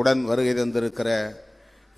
உடன் வருகை தந்திருக்கிற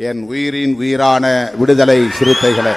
என் உயிரின் உயிரான விடுதலை சிறுத்தைகளே.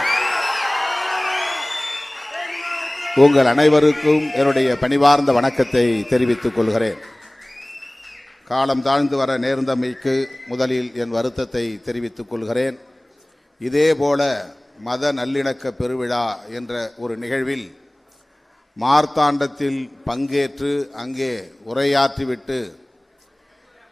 உங்கள் அனைவருக்கும் என்னுடைய பணிவார்ந்த வணக்கத்தை தெரிவித்துக் கொள்கிறேன். காலம் தாழ்ந்து வர நேர்ந்தமைக்கு முதலில் என் வருத்தத்தை தெரிவித்துக் கொள்கிறேன். இதேபோல மத நல்லிணக்க பெருவிழா என்ற ஒரு நிகழ்வில் மார்த்தாண்டத்தில் பங்கேற்று அங்கே உரையாற்றிவிட்டு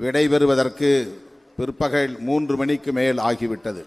விடைபெறுவதற்கு பிற்பகல் மூன்று மணிக்கு மேல் ஆகிவிட்டது.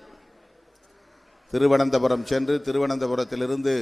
திருவனந்தபுரம் சென்று திருவனந்தபுரத்திலிருந்து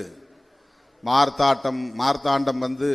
மார்த்தாட்டம் மார்த்தாண்டம் வந்து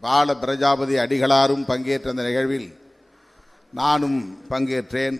பால பிரஜாபதி அடிகளாரும் பங்கேற்ற அந்த நிகழ்வில் நானும் பங்கேற்றேன்.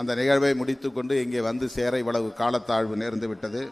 அந்த நிகழ்வை முடித்துக்கொண்டு இங்கே வந்து சேர இவ்வளவு காலத்தாழ்வு நேர்ந்து விட்டது.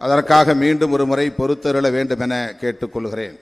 அதற்காக மீண்டும் ஒரு முறை பொறுத்தருள வேண்டும் என கேட்டுக்கொள்கிறேன்.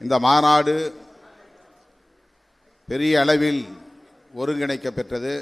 இந்த மாநாடு பெரிய அளவில் ஒருங்கிணைக்க பெற்றது.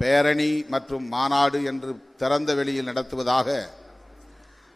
பேரணி மற்றும் மாநாடு என்று திறந்த வெளியில் நடத்துவதாக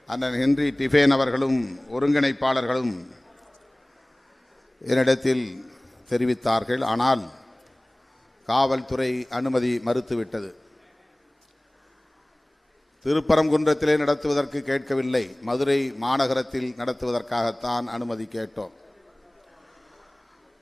அண்ணன் ஹென்றி டிஃபேன் அவர்களும் ஒருங்கிணைப்பாளர்களும் என்னிடத்தில் தெரிவித்தார்கள். ஆனால் காவல்துறை அனுமதி மறுத்துவிட்டது. திருப்பரங்குன்றத்திலே நடத்துவதற்கு கேட்கவில்லை. மதுரை மாநகரத்தில் நடத்துவதற்காகத்தான் அனுமதி கேட்டோம்.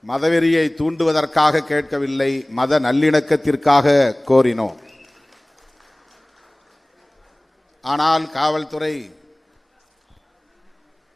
மதவெறியை தூண்டுவதற்காக கேட்கவில்லை மத நல்லிணக்கத்திற்காக கோரினோம். ஆனால் காவல்துறை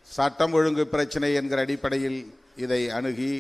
சட்டம் ஒழுங்கு பிரச்சனை என்கிற அடிப்படையில் இதை அணுகி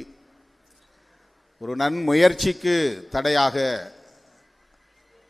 ஒரு நன்முயற்சிக்கு தடையாக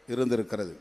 இருந்திருக்கிறது.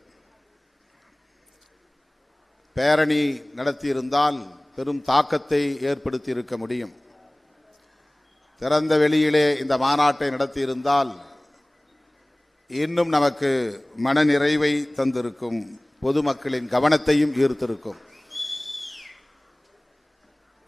பேரணி நடத்தியிருந்தால் பெரும் தாக்கத்தை ஏற்படுத்தி இருக்க முடியும். திறந்த வெளியிலே இந்த மாநாட்டை நடத்தியிருந்தால் இன்னும் நமக்கு மனநிறைவை தந்திருக்கும் பொதுமக்களின் கவனத்தையும் ஈர்த்திருக்கும்.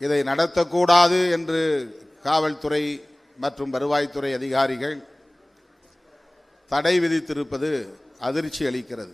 இதை நடத்தக்கூடாது என்று காவல்துறை மற்றும் வருவாய்த்துறை அதிகாரிகள் தடை விதித்திருப்பது அதிர்ச்சி அளிக்கிறது.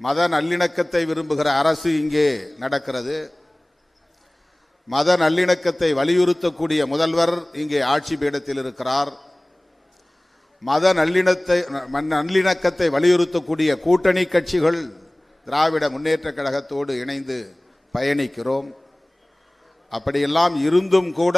மத நல்லிணக்கத்தை விரும்புகிற அரசு இங்கே நடக்கிறது. மத நல்லிணக்கத்தை வலியுறுத்தக்கூடிய முதல்வர் இங்கே ஆட்சி பீடத்தில் இருக்கிறார். மத நல்லிணத்தை நல்லிணக்கத்தை வலியுறுத்தக்கூடிய கூட்டணி கட்சிகள் திராவிட முன்னேற்ற கழகத்தோடு இணைந்து பயணிக்கிறோம். அப்படியெல்லாம் இருந்தும் கூட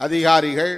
அதிகாரிகள்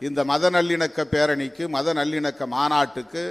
இந்த மத நல்லிணக்க பேரணிக்கு மத நல்லிணக்க மாநாட்டுக்கு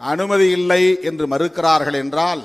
அனுமதி இல்லை என்று மறுக்கிறார்கள் என்றால்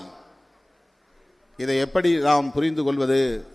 இதை எப்படி நாம் புரிந்து கொள்வது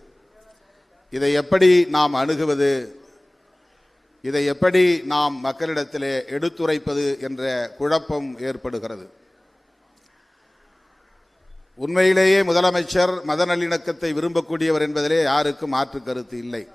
இதை எப்படி நாம் அணுகுவது? இதை எப்படி நாம் மக்களிடத்திலே எடுத்துரைப்பது என்ற குழப்பம் ஏற்படுகிறது. உண்மையிலேயே முதலமைச்சர் மத நல்லிணக்கத்தை விரும்பக்கூடியவர் என்பதிலே யாருக்கும் மாற்று கருத்து இல்லை.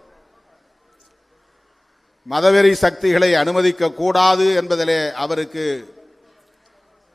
மதவெறி சக்திகளை அனுமதிக்க கூடாது என்பதிலே அவருக்கு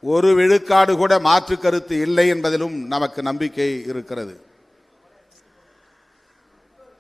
ஒரு விழுக்காடு கூட மாற்று கருத்து இல்லை என்பதிலும் நமக்கு நம்பிக்கை இருக்கிறது.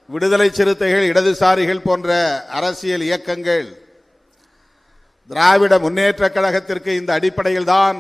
விடுதலை சிறுத்தைகள் இடதுசாரிகள் போன்ற அரசியல் இயக்கங்கள் திராவிட முன்னேற்ற கழகத்திற்கு இந்த அடிப்படையில் தான்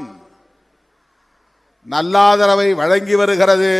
நல்லாதரவை வழங்கி வருகிறது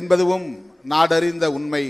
என்பதுவும் நாடறிந்த உண்மை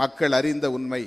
மக்கள் அறிந்த உண்மை.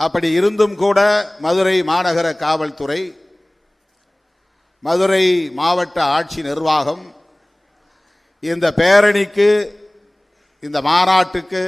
அப்படி இருந்தும் கூட மதுரை மாநகர காவல்துறை மதுரை மாவட்ட ஆட்சி நிர்வாகம் இந்த பேரணிக்கு இந்த மாநாட்டுக்கு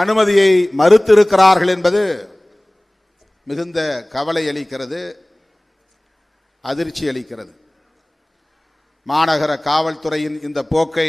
அனுமதியை மறுத்திருக்கிறார்கள் என்பது மிகுந்த கவலை அளிக்கிறது அதிர்ச்சி அளிக்கிறது. மாநகர காவல்துறையின் இந்த போக்கை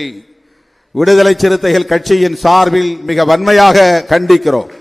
விடுதலை சிறுத்தைகள் கட்சியின் சார்பில் மிக வன்மையாக கண்டிக்கிறோம்.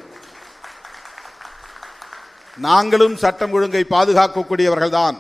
நாங்களும் சட்டம் ஒழுங்கை பாதுகாக்கக்கூடியவர்கள்தான்.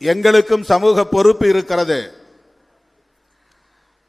எங்களுக்கும் சமூக பொறுப்பு இருக்கிறது.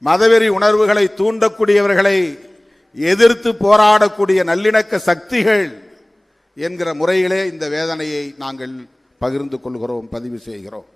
மதவெறி உணர்வுகளை தூண்டக்கூடியவர்களை எதிர்த்து போராடக்கூடிய நல்லிணக்க சக்திகள் என்கிற முறையிலே இந்த வேதனையை நாங்கள் பகிர்ந்து கொள்கிறோம் பதிவு செய்கிறோம்.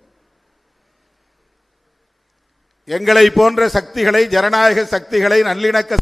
எங்களை போன்ற சக்திகளை ஜனநாயக சக்திகளை நல்லிணக்க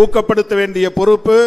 ஊக்கப்படுத்த வேண்டிய பொறுப்பு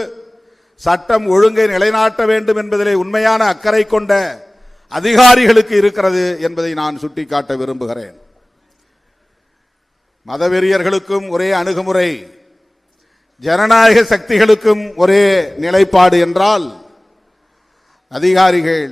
சட்டம் ஒழுங்கை நிலைநாட்ட வேண்டும் என்பதிலே உண்மையான அக்கறை கொண்ட அதிகாரிகளுக்கு இருக்கிறது என்பதை நான் சுட்டிக்காட்ட விரும்புகிறேன். மதவெறியர்களுக்கும் ஒரே அணுகுமுறை ஜனநாயக சக்திகளுக்கும் ஒரே நிலைப்பாடு என்றால் அதிகாரிகள்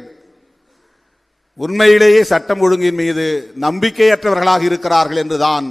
உண்மையிலேயே சட்டம் ஒழுங்கின் மீது நம்பிக்கையற்றவர்களாக இருக்கிறார்கள் என்றுதான்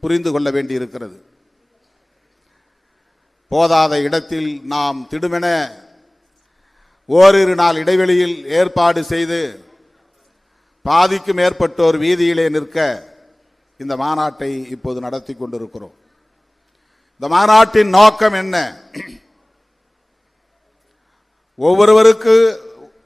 புரிந்து கொள்ள வேண்டியிருக்கிறது. போதாத இடத்தில் நாம் திடுமென ஓரிரு நாள் இடைவெளியில் ஏற்பாடு செய்து பாதிக்கும் மேற்பட்டோர் வீதியிலே நிற்க இந்த மாநாட்டை இப்போது நடத்தி கொண்டிருக்கிறோம். இந்த மாநாட்டின் நோக்கம் என்ன? ஒவ்வொருவருக்கு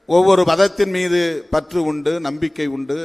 ஒவ்வொரு மதத்தின் மீது பற்று உண்டு நம்பிக்கை உண்டு.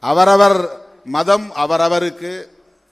அவரவர் மதம் அவரவருக்கு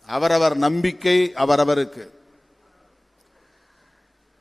அவரவர் நம்பிக்கை அவரவருக்கு.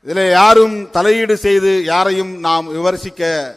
இதில் யாரும் தலையீடு செய்து யாரையும் நாம் விமர்சிக்க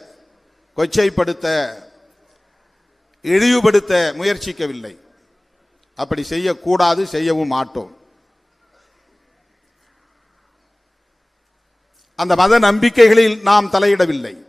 கொச்சைப்படுத்த இழிவுபடுத்த முயற்சிக்கவில்லை. அப்படி செய்யக்கூடாது செய்யவும் மாட்டோம். அந்த மத நம்பிக்கைகளில் நாம் தலையிடவில்லை.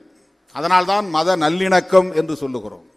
அதனால்தான் மத நல்லிணக்கம் என்று சொல்லுகிறோம்.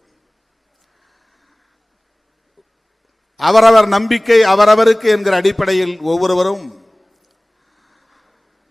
அவரவர் நம்பிக்கை அவரவருக்கு என்கிற அடிப்படையில் ஒவ்வொருவரும்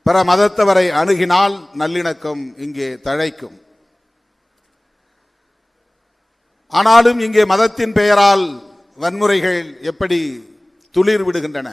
பிற மதத்தவரை அணுகினால் நல்லிணக்கம் இங்கே தழைக்கும். ஆனாலும் இங்கே மதத்தின் பெயரால் வன்முறைகள் எப்படி துளிர் விடுகின்றன?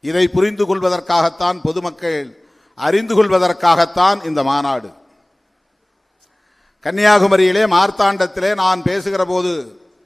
இதை புரிந்து கொள்வதற்காகத்தான் பொதுமக்கள் அறிந்து கொள்வதற்காகத்தான் இந்த மாநாடு. கன்னியாகுமரியிலே மார்த்தாண்டத்திலே நான் பேசுகிற போது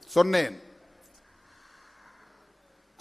சொன்னேன்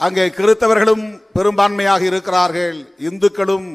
அங்கே கிறித்தவர்களும் பெரும்பான்மையாக இருக்கிறார்கள். இந்துக்களும்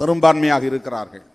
பெரும்பான்மையாக இருக்கிறார்கள்.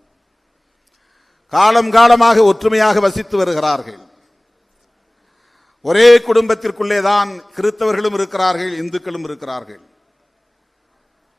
காலம் காலமாக ஒற்றுமையாக வசித்து வருகிறார்கள். ஒரே குடும்பத்திற்குள்ளே தான் கிறித்தவர்களும் இருக்கிறார்கள் இந்துக்களும் இருக்கிறார்கள்.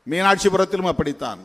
மீனாட்சிபுரத்திலும் அப்படித்தான்.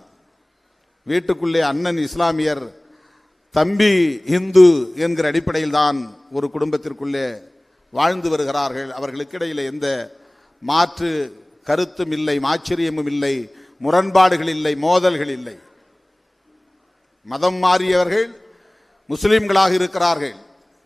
வீட்டுக்குள்ளே அண்ணன் இஸ்லாமியர் தம்பி இந்து என்கிற அடிப்படையில் தான் ஒரு குடும்பத்திற்குள்ளே வாழ்ந்து வருகிறார்கள். அவர்களுக்கிடையில் எந்த மாற்று கருத்தும் இல்லை ஆச்சரியமும் இல்லை முரண்பாடுகள் இல்லை மோதல்கள் இல்லை. மதம் மாறியவர்கள் முஸ்லிம்களாக இருக்கிறார்கள்.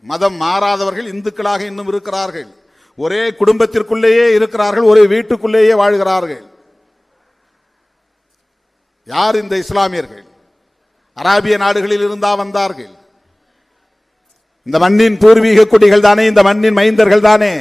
மதம் மாறாதவர்கள் இந்துக்களாக இன்னும் இருக்கிறார்கள். ஒரே குடும்பத்திற்குள்ளேயே இருக்கிறார்கள் ஒரே வீட்டுக்குள்ளேயே வாழ்கிறார்கள். யார் இந்த இஸ்லாமியர்கள்? அராபிய நாடுகளில் இருந்தா வந்தார்கள். இந்த மண்ணின் பூர்வீக குடிகள் தானே இந்த மண்ணின் மைந்தர்கள் தானே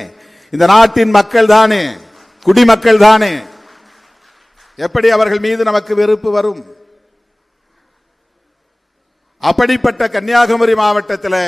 இந்த நாட்டின் மக்கள் தானே. குடிமக்கள் தானே. எப்படி அவர்கள் மீது நமக்கு வெறுப்பு வரும்? அப்படிப்பட்ட கன்னியாகுமரி மாவட்டத்தில்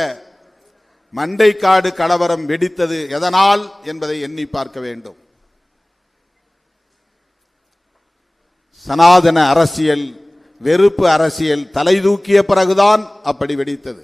மண்டைக்காடு கலவரம் வெடித்தது எதனால் என்பதை எண்ணி பார்க்க வேண்டும். சனாதன அரசியல் வெறுப்பு அரசியல் தலை தூக்கிய பிறகுதான் அப்படி வெடித்தது.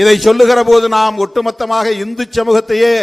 இதை சொல்லுகிற போது நாம் ஒட்டுமொத்தமாக இந்து சமூகத்தையே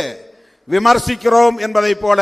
விமர்சிக்கிறோம் என்பதைப் போல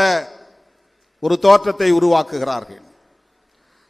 ஒரு தோற்றத்தை உருவாக்குகிறார்கள்.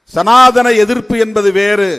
சனாதன எதிர்ப்பு என்பது வேறு.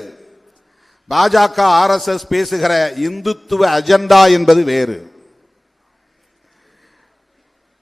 பாஜக ஆர்எஸ்எஸ் பேசுகிற இந்துத்துவ அஜெண்டா என்பது வேறு.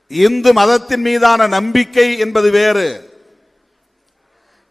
இந்து மதத்தின் மீதான நம்பிக்கை என்பது வேறு.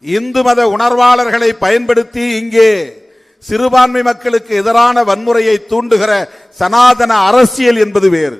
இந்து மத உணர்வாளர்களை பயன்படுத்தி இங்கே சிறுபான்மை மக்களுக்கு எதிரான வன்முறையை தூண்டுகிற சனாதன அரசியல் என்பது வேறு.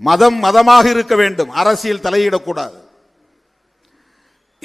மதம் மதமாக இருக்க வேண்டும். அரசியல் தலையிடக்கூடாது.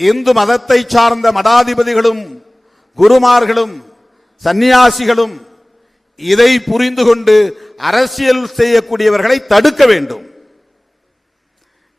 இந்து மதத்தை சார்ந்த மடாதிபதிகளும் குருமார்களும் சந்நியாசிகளும் இதை புரிந்து கொண்டு அரசியல் செய்யக்கூடியவர்களை தடுக்க வேண்டும்.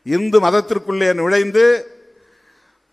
இந்து மதத்திற்குள்ளே நுழைந்து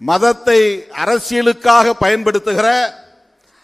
மதத்தை அரசியலுக்காக பயன்படுத்துகிற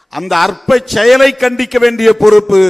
அந்த அற்ப செயலை கண்டிக்க வேண்டிய பொறுப்பு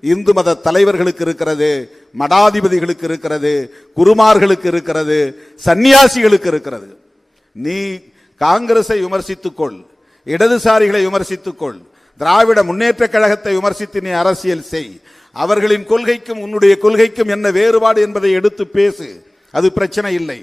இந்து மத தலைவர்களுக்கு இருக்கிறது மடாதிபதிகளுக்கு இருக்கிறது குருமார்களுக்கு இருக்கிறது சந்நியாசிகளுக்கு இருக்கிறது. நீ காங்கிரஸை விமர்சித்துக்கொள் இடதுசாரிகளை விமர்சித்துக்கொள் திராவிட முன்னேற்ற கழகத்தை விமர்சித்து நீ அரசியல் செய். அவர்களின் கொள்கைக்கும் உன்னுடைய கொள்கைக்கும் என்ன வேறுபாடு என்பதை எடுத்து பேசு. அது பிரச்சனை இல்லை.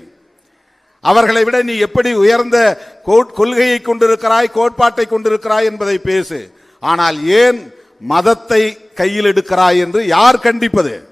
அவர்களை விட நீ எப்படி உயர்ந்த கோட்- கொள்கையை கொண்டிருக்கிறாய் கோட்பாட்டை கொண்டிருக்கிறாய் என்பதை பேசு. ஆனால் ஏன் மதத்தை கையில் எடுக்கிறாய் என்று யார் கண்டிப்பது?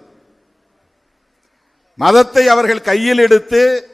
மதத்தை அவர்கள் கையில் எடுத்து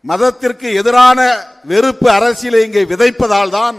மதத்திற்கு எதிரான வெறுப்பு அரசியலை இங்கே விதைப்பதால் தான்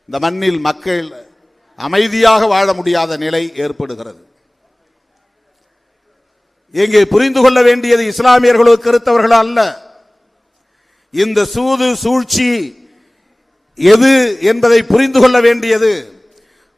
இந்த மண்ணில் மக்கள் அமைதியாக வாழ முடியாத நிலை ஏற்படுகிறது. இங்கே புரிந்து கொள்ள வேண்டியது இஸ்லாமியர்களோ கருத்தவர்களோ அல்ல. இந்த சூது சூழ்ச்சி எது என்பதை புரிந்து கொள்ள வேண்டியது.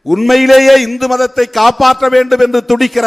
உண்மையிலேயே இந்து மதத்தை காப்பாற்ற வேண்டும் என்று துடிக்கிற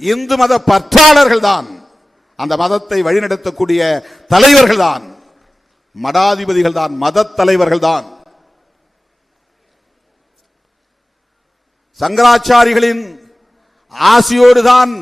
இந்து மத பற்றாளர்கள் தான் அந்த மதத்தை வழிநடத்தக்கூடிய தலைவர்கள் தான் மடாதிபதிகள் தான் மத தலைவர்கள் தான் சங்கராச்சாரிகளின் ஆசியோடு தான்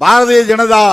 பாரதிய ஜனதா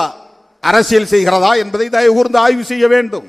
அரசியல் செய்கிறதா என்பதை தயவு கூர்ந்து ஆய்வு செய்ய வேண்டும்.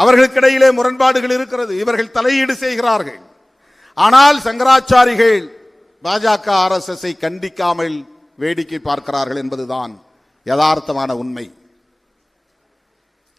அவர்களுக்கிடையிலே முரண்பாடுகள் இருக்கிறது. இவர்கள் தலையீடு செய்கிறார்கள். ஆனால் சங்கராச்சாரிகள் பாஜக ஆர்எஸ்எஸ்ஐ கண்டிக்காமல் வேடிக்கை பார்க்கிறார்கள் என்பதுதான் யதார்த்தமான உண்மை.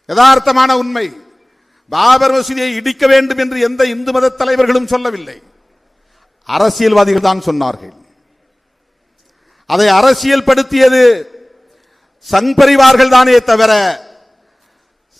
யதார்த்தமான உண்மை. பாபர் மசூதியை இடிக்க வேண்டும் என்று எந்த இந்து மத தலைவர்களும் சொல்லவில்லை. அரசியல்வாதிகள் தான் சொன்னார்கள். அதை அரசியல்படுத்தியது சங் பரிவார்கள் தானே தவிர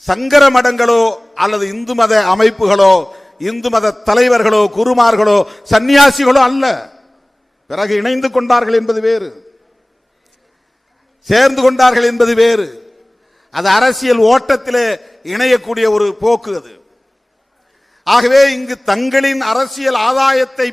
சங்கர மடங்களோ அல்லது இந்து மத அமைப்புகளோ இந்து மத தலைவர்களோ குருமார்களோ சன்னியாசிகளோ அல்ல. பிறகு இணைந்து கொண்டார்கள் என்பது வேறு. சேர்ந்து கொண்டார்கள் என்பது வேறு. அது அரசியல் ஓட்டத்திலே இணையக்கூடிய ஒரு போக்கு அது. ஆகவே இங்கு தங்களின் அரசியல் ஆதாயத்தை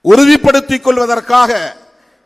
உறுதிப்படுத்திக் கொள்வதற்காக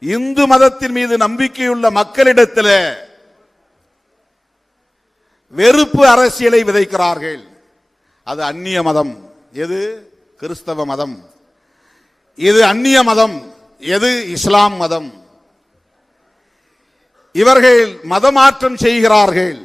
இந்து மதத்தின் மீது நம்பிக்கையுள்ள மக்களிடத்தில் வெறுப்பு அரசியலை விதைக்கிறார்கள். அது அந்நிய மதம். எது? கிறிஸ்தவ மதம். இது அந்நிய மதம். எது? இஸ்லாம் மதம். இவர்கள் மதமாற்றம் செய்கிறார்கள்.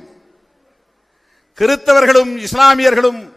கிறிஸ்தவர்களும் இஸ்லாமியர்களும்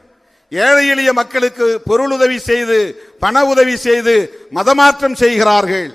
ஏழை எளிய மக்களுக்கு பொருள் உதவி செய்து பண உதவி செய்து மதமாற்றம் செய்கிறார்கள்.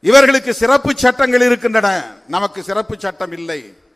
இவர்களுக்கு சிறப்பு சட்டங்கள் இருக்கின்றன. நமக்கு சிறப்பு சட்டம் இல்லை.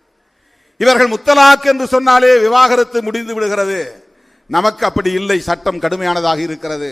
இவர்கள் முத்தலாக் என்று சொன்னாலே விவாகரத்து முடிந்து விடுகிறது. நமக்கு அப்படி இல்லை. சட்டம் கடுமையானதாக இருக்கிறது.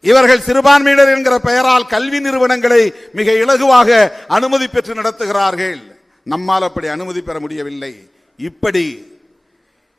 இவர்கள் சிறுபான்மையினர் என்கிற பெயரால் கல்வி நிறுவனங்களை மிக இலகுவாக அனுமதி பெற்று நடத்துகிறார்கள். நம்மால் அப்படி அனுமதி பெற முடியவில்லை. இப்படி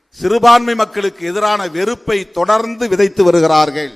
சிறுபான்மை மக்களுக்கு எதிரான வெறுப்பை தொடர்ந்து விதைத்து வருகிறார்கள்.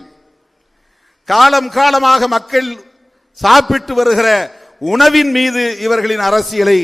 காலம் காலமாக மக்கள் சாப்பிட்டு வருகிற உணவின் மீது இவர்களின் அரசியலை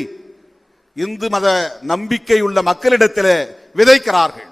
இந்து மத நம்பிக்கை உள்ள மக்களிடத்தில் விதைக்கிறார்கள்.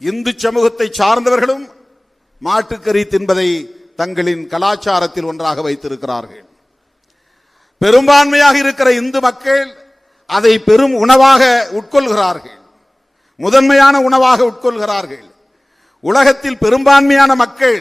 இந்து சமூகத்தை சார்ந்தவர்களும் மாட்டுக்கறி தின்பதை தங்களின் கலாச்சாரத்தில் ஒன்றாக வைத்திருக்கிறார்கள். பெரும்பான்மையாக இருக்கிற இந்து மக்கள் அதை பெரும் உணவாக உட்கொள்கிறார்கள். முதன்மையான உணவாக உட்கொள்கிறார்கள். உலகத்தில் பெரும்பான்மையான மக்கள்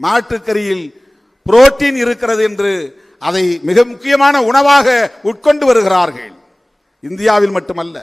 மாட்டுக்கறியில் புரோட்டீன் இருக்கிறது என்று அதை மிக முக்கியமான உணவாக உட்கொண்டு வருகிறார்கள். இந்தியாவில் மட்டுமல்ல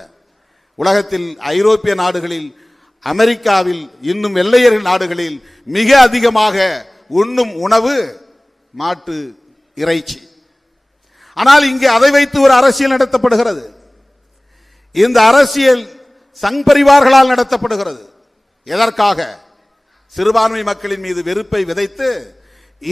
உலகத்தில் ஐரோப்பிய நாடுகளில் அமெரிக்காவில் இன்னும் வெள்ளையர்கள் நாடுகளில் மிக அதிகமாக உண்ணும் உணவு மாட்டு இறைச்சி. ஆனால் இங்கே அதை வைத்து ஒரு அரசியல் நடத்தப்படுகிறது. இந்த அரசியல் சங் பரிவார்களால் நடத்தப்படுகிறது. எதற்காக? சிறுபான்மை மக்களின் மீது வெறுப்பை விதைத்து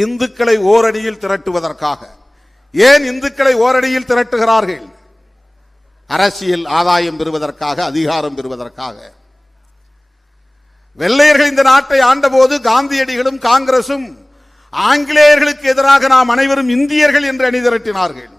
இந்துக்களை ஓரடியில் திரட்டுவதற்காக. ஏன் இந்துக்களை ஓரடியில் திரட்டுகிறார்கள்? அரசியல் ஆதாயம் பெறுவதற்காக அதிகாரம் பெறுவதற்காக. வெள்ளையர்கள் இந்த நாட்டை ஆண்டபோது காந்தியடிகளும் காங்கிரசும் ஆங்கிலேயர்களுக்கு எதிராக நாம் அனைவரும் இந்தியர்கள் என்று அணி திரட்டினார்கள்.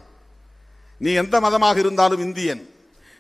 நீ எந்த மதமாக இருந்தாலும் இந்தியன்.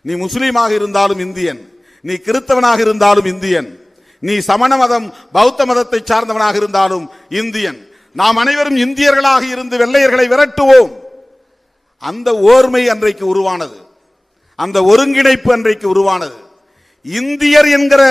நீ முஸ்லீமாக இருந்தாலும் இந்தியன். நீ கிறித்தவனாக இருந்தாலும் இந்தியன். நீ சமண மதம் பௌத்த மதத்தை சார்ந்தவனாக இருந்தாலும் இந்தியன். நாம் அனைவரும் இந்தியர்களாக இருந்து வெள்ளையர்களை விரட்டுவோம். அந்த ஓர்மை அன்றைக்கு உருவானது. அந்த ஒருங்கிணைப்பு அன்றைக்கு உருவானது. இந்தியர் என்கிற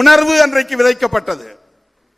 உணர்வு அன்றைக்கு விதைக்கப்பட்டது.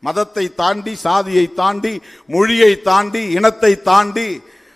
மதத்தை தாண்டி சாதியை தாண்டி மொழியை தாண்டி இனத்தை தாண்டி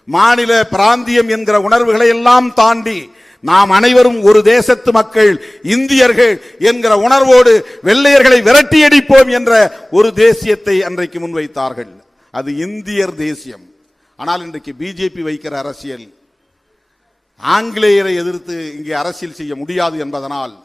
மாநில பிராந்தியம் என்கிற உணர்வுகளை எல்லாம் தாண்டி நாம் அனைவரும் ஒரு தேசத்து மக்கள் இந்தியர்கள் என்கிற உணர்வோடு வெள்ளையர்களை விரட்டியடிப்போம் என்ற ஒரு தேசியத்தை அன்றைக்கு முன்வைத்தார்கள். அது இந்தியர் தேசியம். ஆனால் இன்றைக்கு பிஜேபி வைக்கிற அரசியல் ஆங்கிலேயரை எதிர்த்து இங்கே அரசியல் செய்ய முடியாது என்பதனால்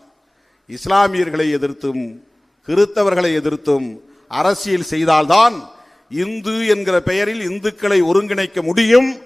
இஸ்லாமியர்களை எதிர்த்தும் கிறித்தவர்களை எதிர்த்தும் அரசியல் செய்தால்தான் இந்து என்கிற பெயரில் இந்துக்களை ஒருங்கிணைக்க முடியும்.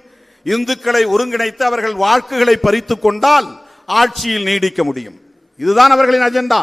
இந்துக்களை ஒருங்கிணைத்து அவர்கள் வாக்குகளை பறித்து கொண்டால் ஆட்சியில் நீடிக்க முடியும். இதுதான் அவர்களின் அஜெண்டா.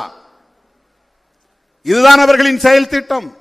இதுதான் அவர்களின் செயல் திட்டம்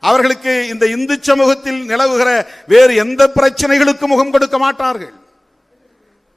அவர்களுக்கு இந்த இந்து சமூகத்தில் நிலவுகிற வேறு எந்த பிரச்சனைகளுக்கு முகம் கொடுக்க மாட்டார்கள்.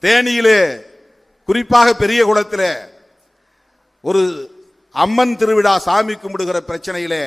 தேனியிலே குறிப்பாக பெரிய குளத்திலே ஒரு அம்மன் திருவிழா சாமி கும்பிடுகிற பிரச்சனையிலே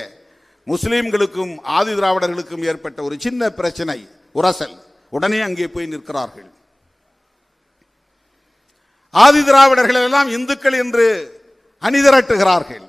முஸ்லீம்களுக்கும் ஆதி திராவிடர்களுக்கும் ஏற்பட்ட ஒரு சின்ன பிரச்சனை உரசல். உடனே அங்கே போய் நிற்கிறார்கள். ஆதி திராவிடர்கள் எல்லாம் இந்துக்கள் என்று அணிதிரட்டுகிறார்கள்.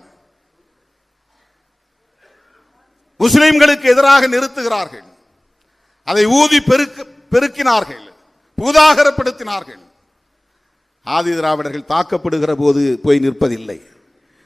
முஸ்லிம்களுக்கு எதிராக நிறுத்துகிறார்கள். அதை ஊதி பெருக்கு பெருக்கினார்கள். பூதாகரப்படுத்தினார்கள். ஆதி திராவிடர்கள் தாக்கப்படுகிற போது போய் நிற்பதில்லை.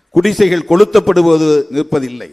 குடிசைகள் கொளுத்தப்படுவது நிற்பதில்லை.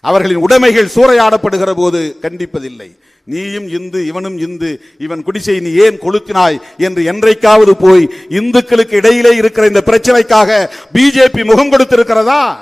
அவர்களின் உடைமைகள் சூறையாடப்படுகிற போது கண்டிப்பதில்லை. நீயும் இந்து இவனும் இந்து இவன் குடிசை நீ ஏன் கொளுத்தினாய் என்று என்றைக்காவது போய் இந்துக்களுக்கு இடையிலே இருக்கிற இந்த பிரச்சனைக்காக பிஜேபி முகம் கொடுத்திருக்கிறதா?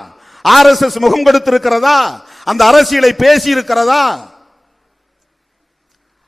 ஆர்எஸ்எஸ் முகம் கொடுத்திருக்கிறதா? அந்த அரசியலை பேசி இருக்கிறதா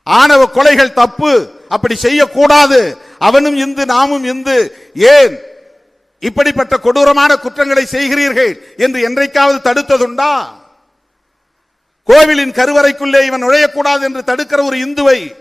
ஆணவ கொலைகள் தப்பு. அப்படி செய்யக்கூடாது. அவனும் இந்து நாமும் இந்து. ஏன்? இப்படிப்பட்ட கொடூரமான குற்றங்களை செய்கிறீர்கள் என்று என்றைக்காவது தடுத்ததுண்டா? கோவிலின் கருவறைக்குள்ளே இவன் நுழையக்கூடாது என்று தடுக்கிற ஒரு இந்துவை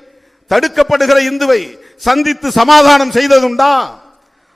தடுக்கப்படுகிற இந்துவை சந்தித்து சமாதானம் செய்ததுண்டா?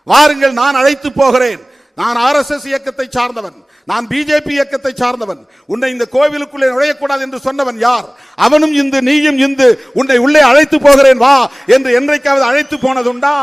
வாருங்கள் நான் அழைத்து போகிறேன். நான் ஆர்எஸ்எஸ் இயக்கத்தை சார்ந்தவன். நான் பிஜேபி இயக்கத்தை சார்ந்தவன். உன்னை இந்த கோவிலுக்குள்ளே நுழையக்கூடாது என்று சொன்னவன் யார்? அவனும் இந்து நீயும் இந்து. உன்னை உள்ளே அழைத்து போகிறேன் வா என்று என்றைக்காவது அழைத்து போனதுண்டா?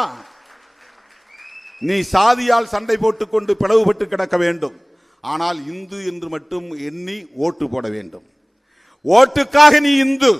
நீ சாதியால் சண்டை போட்டுக்கொண்டு பிளவுபட்டு கிடக்க வேண்டும். ஆனால் இந்து என்று மட்டும் எண்ணி ஓட்டு போட வேண்டும். ஓட்டுக்காக நீ இந்து.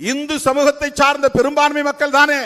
இந்து சமூகத்தை சார்ந்த பெரும்பான்மை மக்கள் தானே?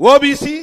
ஓபிசி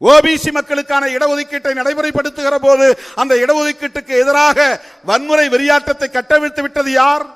ஓபிசி மக்களுக்கான இடஒதுக்கீட்டை நடைமுறைப்படுத்துகிற போது அந்த இடஒதுக்கீட்டுக்கு எதிராக வன்முறை வெறியாட்டத்தை கட்டவிழ்த்து விட்டது யார்?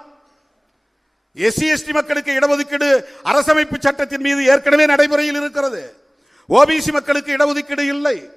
எஸ்சி எஸ்டி மக்களுக்கு இடஒதுக்கீடு அரசமைப்பு சட்டத்தின் மீது ஏற்கனவே நடைமுறையில் இருக்கிறது. ஓபிசி மக்களுக்கு இடஒதுக்கீடு இல்லை.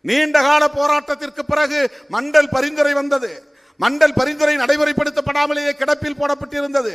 நீண்ட கால போராட்டத்திற்கு பிறகு மண்டல் பரிந்துரை வந்தது. மண்டல் பரிந்துரை நடைமுறைப்படுத்தப்படாமலேயே கிடப்பில் போடப்பட்டிருந்தது.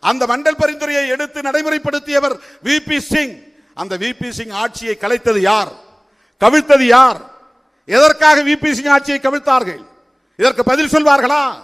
அந்த மண்டல் பரிந்துரையை எடுத்து நடைமுறைப்படுத்தியவர் விபி சிங் அந்த விபி சிங் ஆட்சியை கலைத்தது யார்? கவிழ்த்தது யார்? எதற்காக விபி சிங் ஆட்சியை கவிழ்த்தார்கள்? இதற்கு பதில் சொல்வார்களா?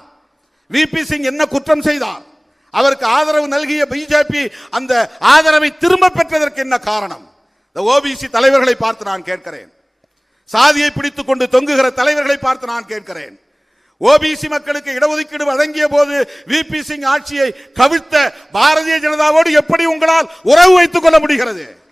விபி சிங் என்ன குற்றம் செய்தார்? அவருக்கு ஆதரவு நல்கிய பிஜேபி அந்த ஆதரவை திரும்ப பெற்றதற்கு என்ன காரணம்? இந்த ஓபிசி தலைவர்களை பார்த்து நான் கேட்கிறேன். சாதியை பிடித்துக் கொண்டு தொங்குகிற தலைவர்களை பார்த்து நான் கேட்கிறேன். ஓபிசி மக்களுக்கு இடஒதுக்கீடு வழங்கிய போது விபி சிங் ஆட்சியை கவிழ்த்த பாரதிய ஜனதாவோடு எப்படி உங்களால் உறவு வைத்துக் கொள்ள முடிகிறது?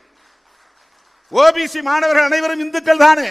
ஓபிசி மாணவர்கள் அனைவரும் இந்துக்கள் தானே?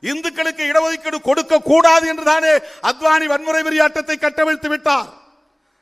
இந்துக்களுக்கு இடஒதுக்கீடு கொடுக்க கூடாது என்று தானே அத்வானி வன்முறை வெறியாட்டத்தை கட்டவிழ்த்து விட்டார்.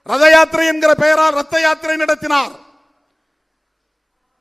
ரத யாத்திரை என்கிற பெயரால் ரத்த யாத்திரை நடத்தினார்.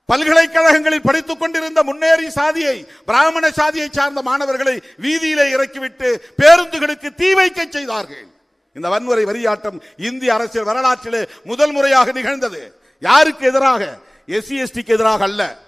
பல்கலைக்கழகங்களில் படித்துக் கொண்டிருந்த முன்னேறி சாதியை பிராமண சாதியை சார்ந்த மாணவர்களை வீதியிலே இறக்கிவிட்டு பேருந்துகளுக்கு தீ வைக்க செய்தார்கள். இந்த வன்முறை வெறியாட்டம் இந்திய அரசியல் வரலாற்றிலே முதல் முறையாக நிகழ்ந்தது. யாருக்கு எதிராக? எஸ்சி எஸ்டிக்கு எதிராக அல்ல.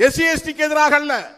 எஸ்சி எஸ்டிக்கு எதிராக அல்ல.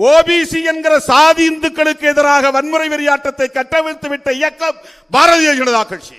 ஓபிசி என்கிற சாதி இந்துக்களுக்கு எதிராக வன்முறை வெறியாட்டத்தை கட்டவிழ்த்து விட்ட இயக்கம் பாரதிய ஜனதா கட்சி.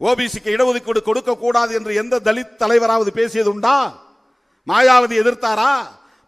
ஓபிசிக்கு இடஒதுக்கீடு கொடுக்க கூடாது என்று எந்த தலித் தலைவராவது பேசியது உண்டா? மாயாவதி எதிர்த்தாரா?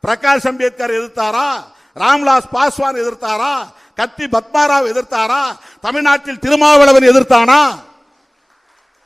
பிரகாஷ் அம்பேத்கர் எதிர்த்தாரா? ராம்லாஸ் பாஸ்வான் எதிர்த்தாரா? கத்தி பத்மாராவ் எதிர்த்தாரா? தமிழ்நாட்டில் திருமாவளவன் எதிர்த்தானா?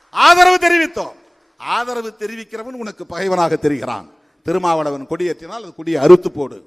ஆதரவு தெரிவித்தோம். ஆதரவு தெரிவிக்கிறவன் உனக்கு பகைவனாக தெரிகிறான். திருமாவளவன் கொடியேற்றினால் அது கொடியை அறுத்து போடு.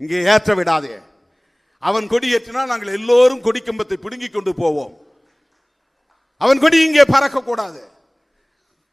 இங்கே ஏற்ற விடாதே. அவன் கொடியேற்றினால் நாங்கள் எல்லோரும் கொடிக்கம்பத்தை பிடுங்கி கொண்டு போவோம். அவன் கொடி இங்கே பறக்கக்கூடாது.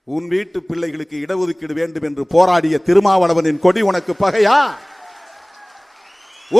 உன் வீட்டு பிள்ளைகளுக்கு இடஒதுக்கீடு வேண்டும் என்று போராடிய திருமாவளவனின் கொடி உனக்கு பகையா?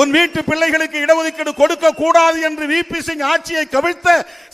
உன் வீட்டு பிள்ளைகளுக்கு இடஒதுக்கீடு கொடுக்க கூடாது என்று விபி சிங் ஆட்சியை கவிழ்த்த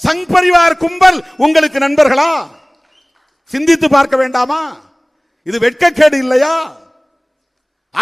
சங் பரிவார் கும்பல் உங்களுக்கு நண்பர்களா? சிந்தித்து பார்க்க வேண்டாமா? இது வெட்கக்கேடு இல்லையா?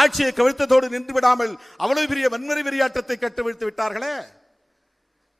ஆட்சியை கவிழ்த்ததோடு நின்று விடாமல் அவ்வளவு பெரிய வன்முறை வெறியாட்டத்தை கட்டவிழ்த்து விட்டார்களே?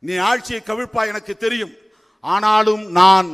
நீ ஆட்சியை கவிழ்ப்பா எனக்கு தெரியும். ஆனாலும் நான்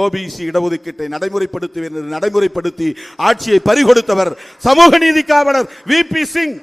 ஓபிசி இடஒதுக்கீட்டை நடைமுறைப்படுத்துவேன் என்று நடைமுறைப்படுத்தி ஆட்சியை பறிகொடுத்தவர் சமூக நீதி காவலர் விபி சிங்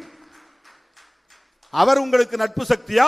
அவர் உங்களுக்கு நட்பு சக்தியா?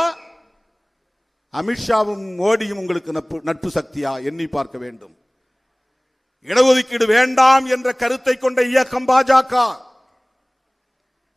அமித்ஷாவும் மோடியும் உங்களுக்கு நட்பு நட்பு சக்தியா? எண்ணி பார்க்க வேண்டும். இடஒதுக்கீடு வேண்டாம் என்ற கருத்தை கொண்ட இயக்கம் பாஜக.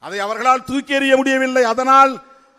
அதை அவர்களால் தூக்கி எறிய முடியவில்லை. அதனால்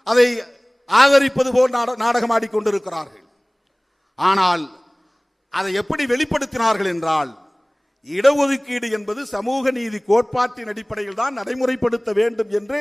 அதை ஆதரிப்பது போல் நாடகம் ஆடிக்கொண்டிருக்கிறார்கள் ஆனால் அதை எப்படி வெளிப்படுத்தினார்கள் என்றால் இடஒதுக்கீடு என்பது சமூக நீதி கோட்பாட்டின் அடிப்படையில் தான் நடைமுறைப்படுத்த வேண்டும் என்று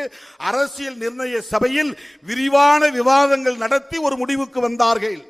அரசியல் நிர்ணய சபையில் விரிவான விவாதங்கள் நடத்தி ஒரு முடிவுக்கு வந்தார்கள்.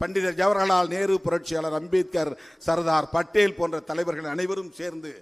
பண்டிதர் ஜவஹர்லால் நேரு புரட்சியாளர் அம்பேத்கர் சர்தார் பட்டேல் போன்ற தலைவர்கள் அனைவரும் சேர்ந்து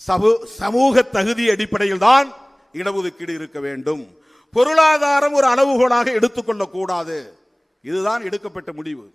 சமூ சமூக தகுதி அடிப்படையில் தான் இடஒதுக்கீடு இருக்க வேண்டும். பொருளாதாரம் ஒரு அளவுகோலாக எடுத்துக்கொள்ளக்கூடாது. இதுதான் எடுக்கப்பட்ட முடிவு.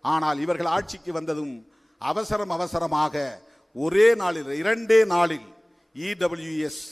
ஆனால் இவர்கள் ஆட்சிக்கு வந்ததும் அவசரம் அவசரமாக ஒரே நாளில் இரண்டே நாளில் இடபிள்யூஎஸ்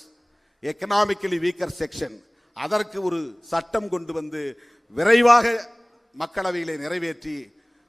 எக்கனாமிக்கலி வீக்கர் செக்ஷன் அதற்கு ஒரு சட்டம் கொண்டு வந்து விரைவாக மக்களவையிலே நிறைவேற்றி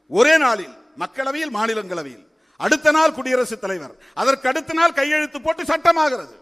ஒரே நாளில் மக்களவையில் மாநிலங்களவையில் அடுத்த நாள் குடியரசுத் தலைவர் அதற்கு அடுத்த நாள் கையெழுத்து போட்டு சட்டமாகிறது.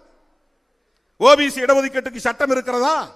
ஓபிசி இடஒதுக்கீட்டுக்கு சட்டம் இருக்கிறதா?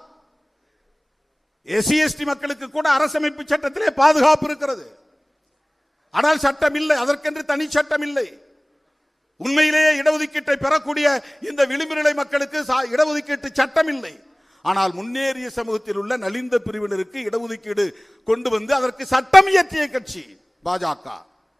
எஸ்சி எஸ்டி மக்களுக்கு கூட அரசமைப்பு சட்டத்திலே பாதுகாப்பு இருக்கிறது. ஆனால் சட்டம் இல்லை அதற்கென்று தனி சட்டம் இல்லை. உண்மையிலேயே இடஒதுக்கீட்டை பெறக்கூடிய இந்த விளிம்பு நிலை மக்களுக்கு சா- இடஒதுக்கீட்டு சட்டம் இல்லை. ஆனால் முன்னேறிய சமூகத்தில் உள்ள நலிந்த பிரிவினருக்கு இடஒதுக்கீடு கொண்டு வந்து அதற்கு சட்டம் இயற்றிய கட்சி பாஜக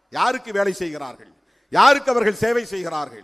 யாருக்கு வேலை செய்கிறார்கள்? யாருக்கு அவர்கள் சேவை செய்கிறார்கள்?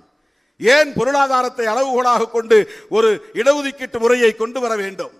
ஏன் பொருளாதாரத்தை அளவுகோலாக கொண்டு ஒரு இடஒதுக்கீட்டு முறையை கொண்டு வர வேண்டும்?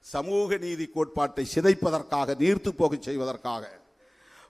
சமூக நீதி கோட்பாட்டை சிதைப்பதற்காக நீர்த்து போகச் செய்வதற்காக.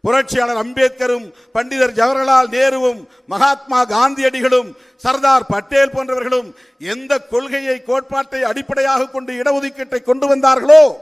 புரட்சியாளர் அம்பேத்கரும் பண்டிதர் ஜவஹர்லால் நேருவும் மகாத்மா காந்தியடிகளும் சர்தார் பட்டேல் போன்றவர்களும் எந்த கொள்கையை கோட்பாட்டை அடிப்படையாக கொண்டு இடஒதுக்கீட்டை கொண்டு வந்தார்களோ?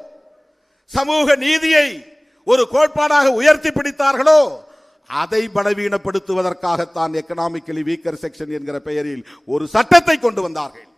சமூக நீதியை ஒரு கோட்பாடாக உயர்த்தி பிடித்தார்களோ? அதை பலவீனப்படுத்துவதற்காகத்தான் எக்கனாமிக்கலி வீக்கர் செக்ஷன் என்கிற பெயரில் ஒரு சட்டத்தை கொண்டு வந்தார்கள்.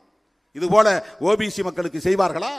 இதுபோல ஓபிசி மக்களுக்கு செய்வார்களா?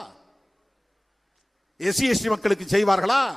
எஸ்சி எஸ்டி மக்களுக்கு செய்வார்களா?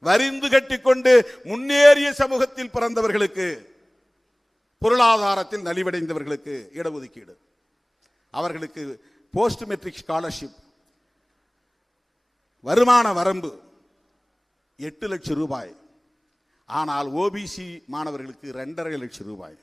வரிந்து கட்டிக்கொண்டு முன்னேறிய சமூகத்தில் பிறந்தவர்களுக்கு பொருளாதாரத்தில் நலிவடைந்தவர்களுக்கு இடஒதுக்கீடு. அவர்களுக்கு போஸ்ட் மெட்ரிக் ஸ்காலர்ஷிப் வருமான வரம்பு எட்டு லட்சம் ரூபாய். ஆனால் ஓபிசி மாணவர்களுக்கு ரெண்டரை லட்சம் ரூபாய்.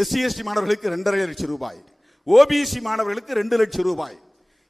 எஸ்சி எஸ்டி மாணவர்களுக்கு ரெண்டரை லட்சம் ரூபாய். ஓபிசி மாணவர்களுக்கு ரெண்டு லட்சம் ரூபாய்.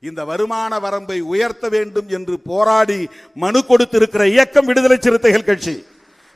இந்த வருமான வரம்பை உயர்த்த வேண்டும் என்று போராடி மனு கொடுத்திருக்கிற இயக்கம் விடுதலை சிறுத்தைகள் கட்சி.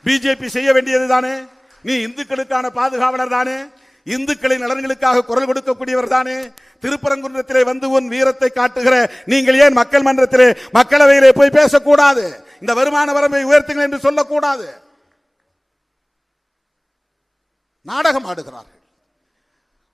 பிஜேபி செய்ய வேண்டியது தானே? நீ இந்துக்களுக்கான பாதுகாவலர் தானே? இந்துக்களின் நலன்களுக்காக குரல் கொடுக்கக்கூடியவர் தானே? திருப்பரங்குன்றத்திலே வந்து உன் வீரத்தை காட்டுகிற நீங்கள் ஏன் மக்கள் மன்றத்திலே மக்களவையிலே போய் பேசக்கூடாது? இந்த வருமான வரம்பை உயர்த்துங்கள் என்று சொல்லக்கூடாது. நாடகம் ஆடுகிறார்கள்.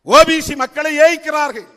ஓபிசி மக்களை ஏய்க்கிறார்கள்.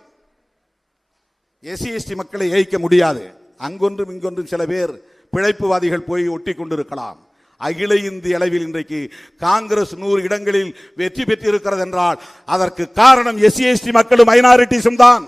எஸ்சி எஸ்டி மக்களை ஏய்க்க முடியாது. அங்கொன்றும் இங்கொன்றும் சில பேர் பிழைப்புவாதிகள் போய் ஒட்டி கொண்டிருக்கலாம் அகில இந்திய அளவில் இன்றைக்கு காங்கிரஸ் நூறு இடங்களில் வெற்றி பெற்றிருக்கிறது என்றால் அதற்கு காரணம் எஸ்சி எஸ்டி மக்களும் மைனாரிட்டிஸும் தான்.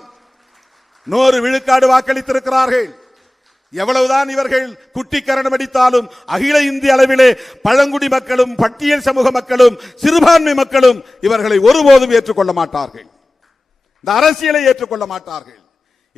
நூறு விழுக்காடு வாக்களித்திருக்கிறார்கள். எவ்வளவுதான் இவர்கள் குட்டிக்கரணம் அடித்தாலும் அகில இந்திய அளவிலே பழங்குடி மக்களும் பட்டியல் சமூக மக்களும் சிறுபான்மை மக்களும் இவர்களை ஒருபோதும் ஏற்றுக்கொள்ள மாட்டார்கள். இந்த அரசியலை ஏற்றுக்கொள்ள மாட்டார்கள்.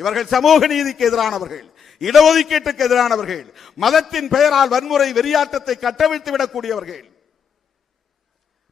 இவர்கள் சமூக நீதிக்கு எதிரானவர்கள். இடஒதுக்கீட்டுக்கு எதிரானவர்கள் மதத்தின் பெயரால் வன்முறை வெறியாட்டத்தை கட்டவிழ்த்து விடக்கூடியவர்கள்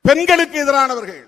பெண்களுக்கு எதிரானவர்கள்.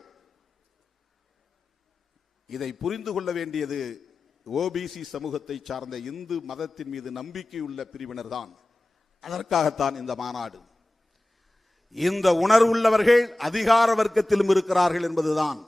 இதை புரிந்து கொள்ள வேண்டியது ஓபிசி சமூகத்தை சார்ந்த இந்து மதத்தின் மீது நம்பிக்கையுள்ள பிரிவினர் தான் அதற்காகத்தான் இந்த மாநாடு. இந்த உணர்வுள்ளவர்கள் அதிகார வர்க்கத்திலும் இருக்கிறார்கள் என்பதுதான்.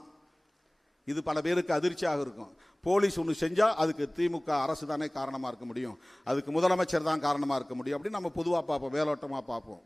இது பல பேருக்கு அதிர்ச்சியாக இருக்கும். போலீஸ் ஒன்று செஞ்சால் அதுக்கு திமுக அரசு தானே காரணமாக இருக்க முடியும். அதுக்கு முதலமைச்சர் தான் காரணமாக இருக்க முடியும். அப்படின்னு நம்ம பொதுவாக பார்ப்போம் வேலோட்டமாக பார்ப்போம்.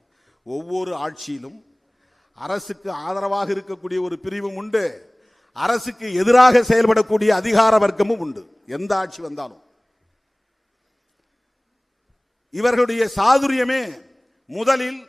ஒவ்வொரு ஆட்சியிலும் அரசுக்கு ஆதரவாக இருக்கக்கூடிய ஒரு பிரிவும் உண்டு. அரசுக்கு எதிராக செயல்படக்கூடிய அதிகார வர்க்கமும் உண்டு. எந்த ஆட்சி வந்தாலும். இவர்களுடைய சாதுரியமே முதலில்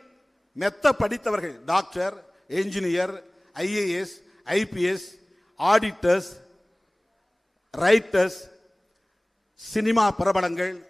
மெத்த படித்தவர்கள் doctor engineer IAS IPS auditors writers cinema பிரபலங்கள்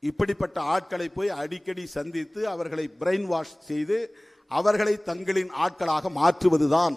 இப்படிப்பட்ட ஆட்களை போய் அடிக்கடி சந்தித்து அவர்களை பிரெயின் வாஷ் செய்து அவர்களை தங்களின் ஆட்களாக மாற்றுவதுதான்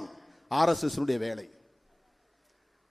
ஆர்எஸ்எஸ்னுடைய வேலை.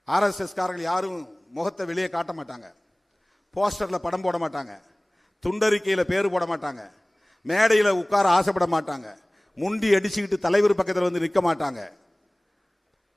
ஆர்எஸ்எஸ்காரர்கள் யாரும் முகத்தை வெளியே காட்ட மாட்டாங்க. போஸ்டரில் படம் போட மாட்டாங்க. துண்டறிக்கையில் பேர் போட மாட்டாங்க. மேடையில் உட்கார ஆசைப்பட மாட்டாங்க. முண்டி அடிச்சுக்கிட்டு தலைவர் பக்கத்தில் வந்து நிற்க மாட்டாங்க.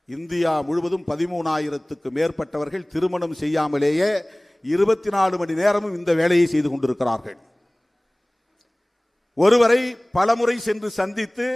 இந்தியா முழுவதும் பதிமூணாயிரத்துக்கு மேற்பட்டவர்கள் திருமணம் செய்யாமலேயே இருபத்தி நாலு மணி நேரமும் இந்த வேலையை செய்து கொண்டிருக்கிறார்கள். ஒருவரை பலமுறை சென்று சந்தித்து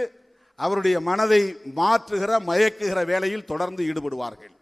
அவருடைய மனதை மாற்றுகிற மயக்குகிற வேலையில் தொடர்ந்து ஈடுபடுவார்கள்.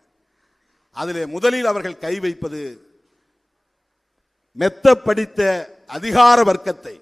அதிலே முதலில் அவர்கள் கை வைப்பது மெத்த படித்த அதிகார வர்க்கத்தை.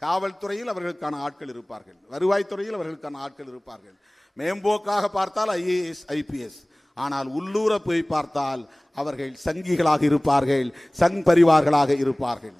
காவல்துறையில் அவர்களுக்கான ஆட்கள் இருப்பார்கள். வருவாய்த்துறையில் அவர்களுக்கான ஆட்கள் இருப்பார்கள். மேம்போக்காக பார்த்தால் ஐஏஎஸ் ஐபிஎஸ் ஆனால் உள்ளூர போய் பார்த்தால் அவர்கள் சங்கிகளாக இருப்பார்கள் சங் பரிவார்களாக இருப்பார்கள்.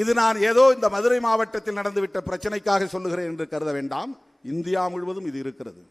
இது நான் ஏதோ இந்த மதுரை மாவட்டத்தில் நடந்துவிட்ட பிரச்சனைக்காக சொல்லுகிறேன் என்று கருத வேண்டாம். இந்தியா முழுவதும் இது இருக்கிறது.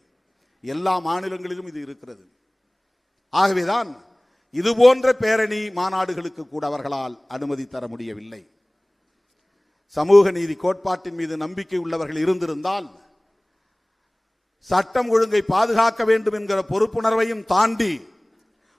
எல்லா மாநிலங்களிலும் இது இருக்கிறது. ஆகவேதான் இது போன்ற பேரணி மாநாடுகளுக்கு கூட அவர்களால் அனுமதி தர முடியவில்லை. சமூக நீதி கோட்பாட்டின் மீது நம்பிக்கை உள்ளவர்கள் இருந்திருந்தால் சட்டம் ஒழுங்கை பாதுகாக்க வேண்டும் என்கிற பொறுப்புணர்வையும் தாண்டி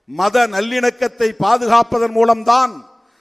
மத நல்லிணக்கத்தை பாதுகாப்பதன் மூலம்தான்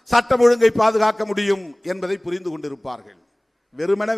சட்டம் ஒழுங்கை பாதுகாக்க முடியும் என்பதை புரிந்து கொண்டிருப்பார்கள். வெறுமன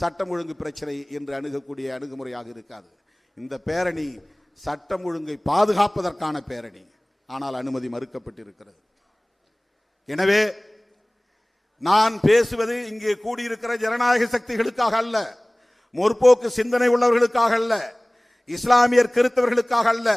சட்டம் ஒழுங்கு பிரச்சனை என்று அணுகக்கூடிய அணுகுமுறையாக இருக்காது. இந்த பேரணி சட்டம் ஒழுங்கை பாதுகாப்பதற்கான பேரணி. ஆனால் அனுமதி மறுக்கப்பட்டிருக்கிறது. எனவே நான் பேசுவது இங்கே கூடியிருக்கிற ஜனநாயக சக்திகளுக்காக அல்ல. முற்போக்கு சிந்தனை உள்ளவர்களுக்காக அல்ல இஸ்லாமியர் கிறித்தவர்களுக்காக அல்ல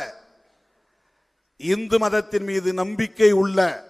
இந்து மதத்தின் மீது நம்பிக்கை உள்ள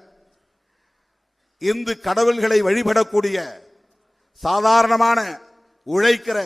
இந்து கடவுள்களை வழிபடக்கூடிய சாதாரணமான உழைக்கிற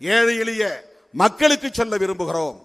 ஏழை எளிய மக்களுக்கு சொல்ல விரும்புகிறோம்.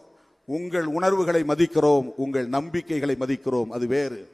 உங்கள் உணர்வுகளை மதிக்கிறோம் உங்கள் நம்பிக்கைகளை மதிக்கிறோம் அது வேறு.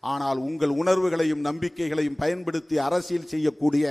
ஆனால் உங்கள் உணர்வுகளையும் நம்பிக்கைகளையும் பயன்படுத்தி அரசியல் செய்யக்கூடிய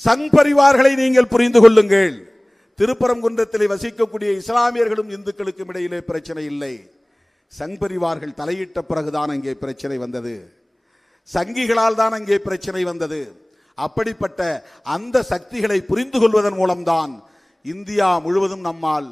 சங் பரிவார்களை நீங்கள் புரிந்து கொள்ளுங்கள். திருப்பரங்குன்றத்தில் வசிக்கக்கூடிய இஸ்லாமியர்களும் இந்துக்களுக்கும் இடையிலே பிரச்சனை இல்லை. சங் பரிவார்கள் தலையிட்ட பிறகுதான் அங்கே பிரச்சனை வந்தது. சங்கிகளால் தான் அங்கே பிரச்சனை வந்தது. அப்படிப்பட்ட அந்த சக்திகளை புரிந்து கொள்வதன் மூலம்தான் இந்தியா முழுவதும் நம்மால்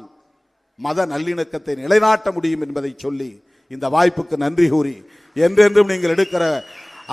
மத நல்லிணக்கத்தை நிலைநாட்ட முடியும் என்பதை சொல்லி இந்த வாய்ப்புக்கு நன்றி கூறி என்றென்றும் நீங்கள் எடுக்கிற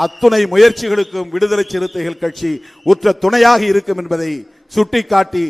அத்துணை முயற்சிகளுக்கும் விடுதலை சிறுத்தைகள் கட்சி உற்ற துணையாக இருக்கும் என்பதை சுட்டிக்காட்டி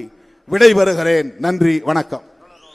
விடைபெறுகிறேன். நன்றி வணக்கம்.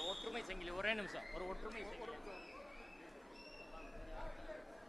ஒற்றுமை ஒரே நிமிஷம் ஒரு ஒற்றுமை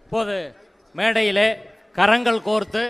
இப்போது மேடையிலே கரங்கள் கோர்த்து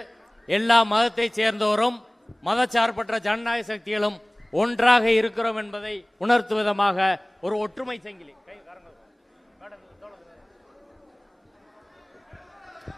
எல்லா மதத்தைச் சேர்ந்தோரும் மதச்சார்பற்ற ஜனநாயக சக்திகளும் ஒன்றாக இருக்கிறோம் என்பதை உணர்த்து விதமாக ஒரு ஒற்றுமை சங்கிலி.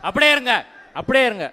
அப்படியே இருங்க. அப்படியே இருங்க.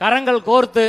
கரங்கள் கோர்த்து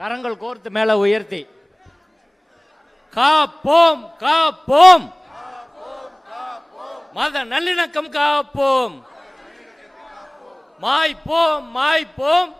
கரங்கள் கோர்த்து மேல உயர்த்தி. காப்போம் காப்போம் மத நல்லிணக்கம் காப்போம் மாய்ப்போம் மாய்ப்போம்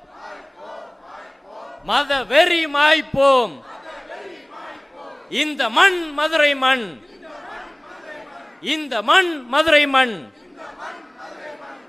மத வெறி மாய்ப்போம் இந்த மண் மதுரை மண். இந்த மண் மதுரை மண்.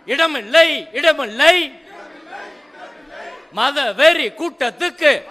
இடமில்லை இடமில்லை. மத வெறி கூட்டத்துக்கு.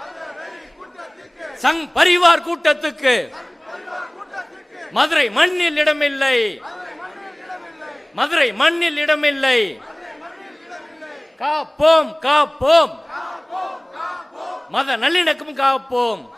சங் பரிவார் கூட்டத்துக்கு. மதுரை மண்ணில் இடமில்லை. மதுரை மண்ணில் இடமில்லை. காப்போம் காப்போம். மத நல்லிணக்கம் காப்போம்.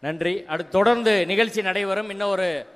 நன்றி. அடுத்து தொடர்ந்து நிகழ்ச்சி நடைபெறும். இன்னும் ஒரு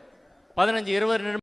பதினஞ்சு இருபது நிமிடம்